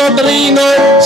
Sabrina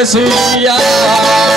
poesía.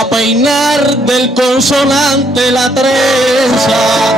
A peinar del consonante la trenza.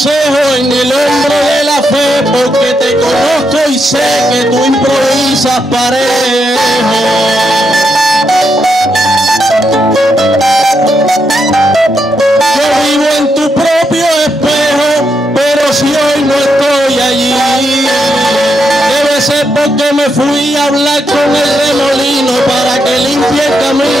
Come Exactamente.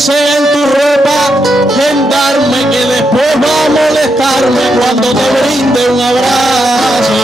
Sea en tu ropa, gendarme, que después va a molestarme cuando te brinde un abrazo.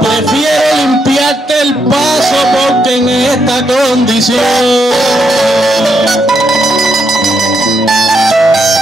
Prefiero limpiarte el paso porque en esta condición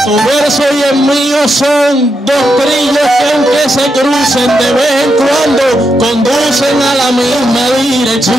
tu verso y el mío son dos trillos que aunque se crucen de vez en cuando conducen a la misma dirección.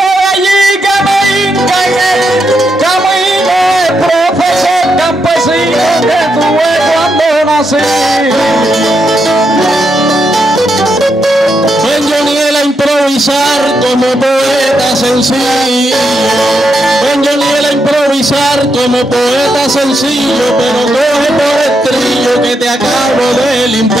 Sencillo, pero coge por el trillo que te acabo de limpiar.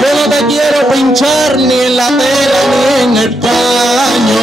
Yo no te quiero pinchar ni en la tela ni en el paño.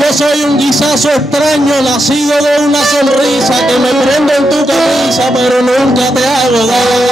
Yo soy un guisazo extraño, nacido de una sonrisa que me prende en tu camisa, pero nunca te hago daño.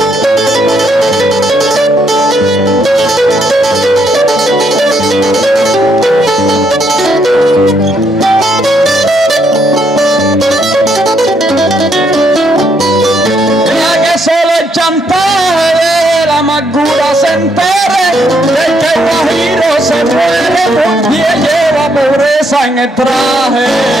बड़ा है।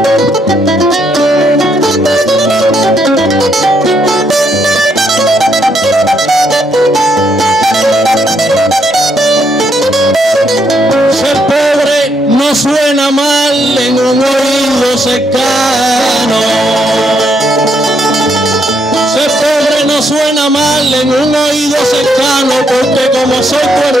abençoe todos.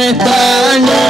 me extraño.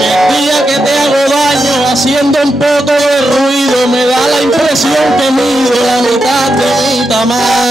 El día que te hago daño, haciendo un poco de ruido, me da la impresión que mido la mitad de mi tamaño.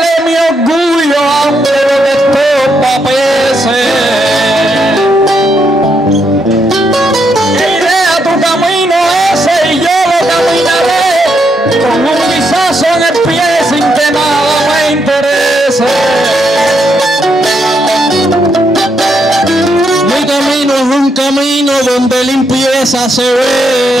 donde limpieza se ve.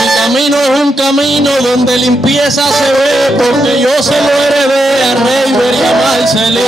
Mi camino es un camino donde limpieza se ve, porque yo se lo heredé a Rey Beria Marcelina.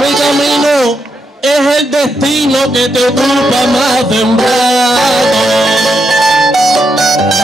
Mi camino es el destino que te ocupa más de un rato.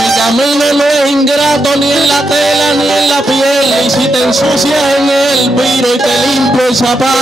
Mi camino no es ingrato ni en la tela ni en la piel y si te ensucian el piro y te limpio el zapato.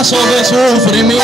pedazo de sufrimiento.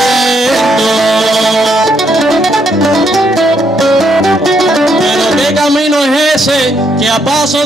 Pero qué camino es ese que a paso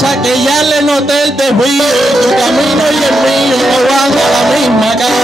pasa que ya le noté el desvío, tu camino y el mío no van a la misma cara.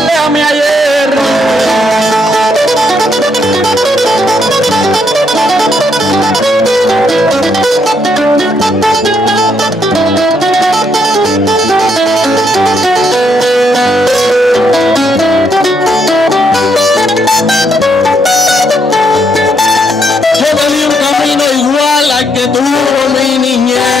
我没你年。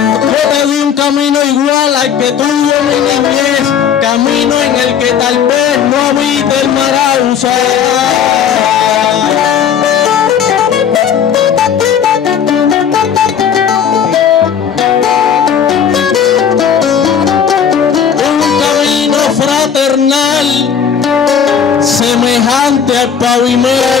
Amen.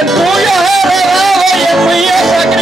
el tuyo es heredado y el mío es.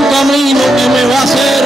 Un camino que me va a hacer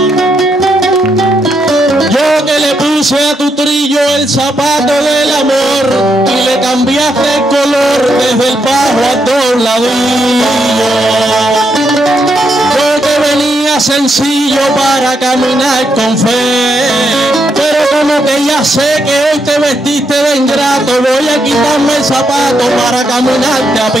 zapato para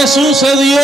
que sucedió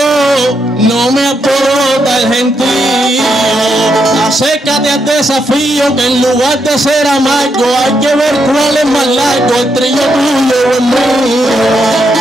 no me aporta el gentío. Acércate al desafío que en lugar de ser amargo hay que ver cuál es más largo, el trillo tuyo o el mío.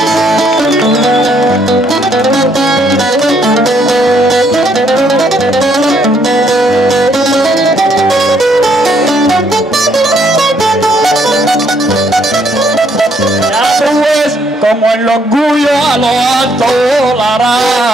como el orgullo a lo alto volará.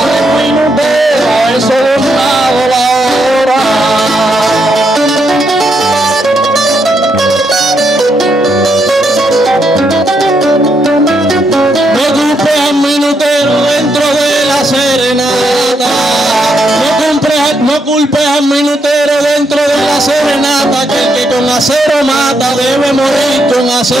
acero mata, debe morir con acero.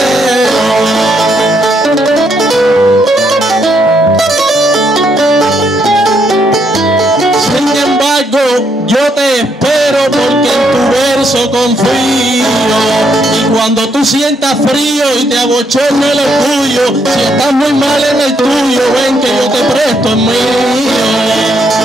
Sin embargo, yo te espero porque en tu verso confío. Y cuando tú sientas frío y te abochorne el orgullo, si estás muy mal en el tuyo, ven que yo te presto el mío.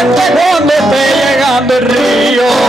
gente cuando esté llegando el río.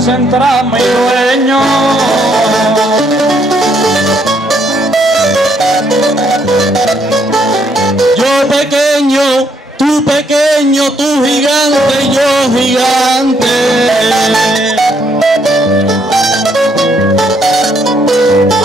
concentrar mi dueño. Yo pequeño, tú pequeño, tú gigante, yo gigante.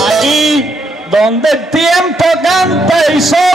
Aquí, donde el tiempo canta y soy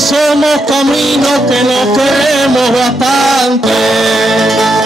somos caminos que nos queremos bastante.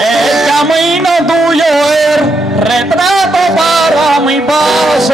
El camino tuyo es retrato para mi paso.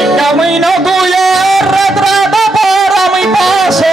El camino tuyo es retrato para mi paso.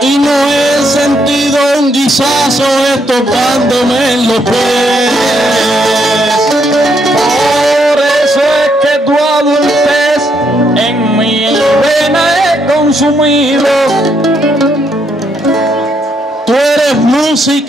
Y no he sentido un guisazo estopándome en los pies.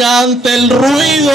Ante el ruido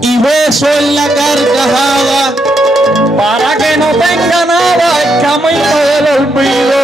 y beso en la carcajada. Para que no tenga nada el camino del olvido.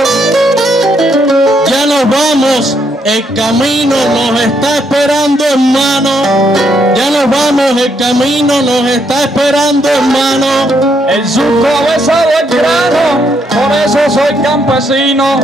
Ya nos vamos, el camino nos está esperando hermano. Ya nos vamos, el camino nos está esperando hermano. En su cabeza del grano, por eso soy campesino.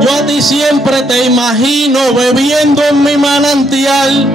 Yo a ti siempre te imagino bebiendo en mi manantial.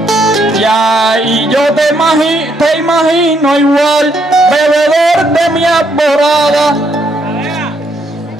Ya, y yo te, imagi- te imagino igual, bebedor de mi alborada.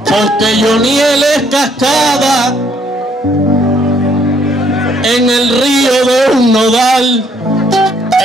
Porque Yoniel es cascada en el río de un nodal.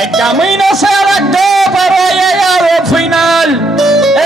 El camino se alargó, pero ha llegado al final.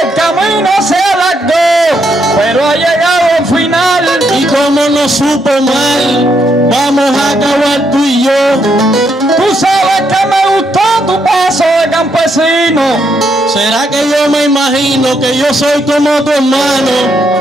El camino se alargó, pero ha llegado Y como no supo mal, vamos a acabar tú y yo. Tú sabes que me gustó tu paso de campesino. ¿Será que yo me imagino que yo soy como tu hermano?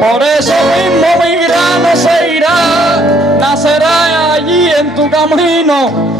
Por eso mismo mi grano se irá, nacerá allí en tu camino.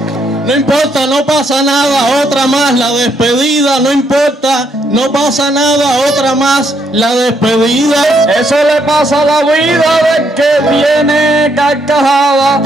No importa, no pasa nada, otra más, la despedida, no importa, no pasa nada, otra más, la despedida. Eso le pasa a la vida del que tiene carcajada.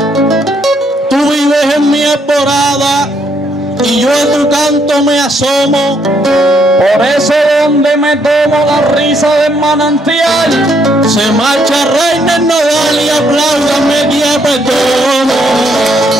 Tú vives en mi alborada y yo a tu canto me asomo. Por eso donde me tomo la risa del manantial. Se marcha Reina Nodal y apláudame que perdono.